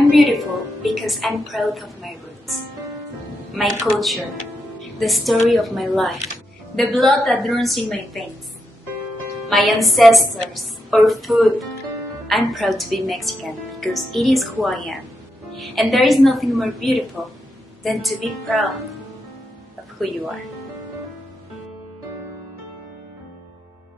I'm beautiful because I'm proud of my roots, my culture, the story of my life, the blood that runs in my veins, my ancestors, or food. I'm proud to be Mexican because it is who I am. And there is nothing more beautiful than to be proud of who you are.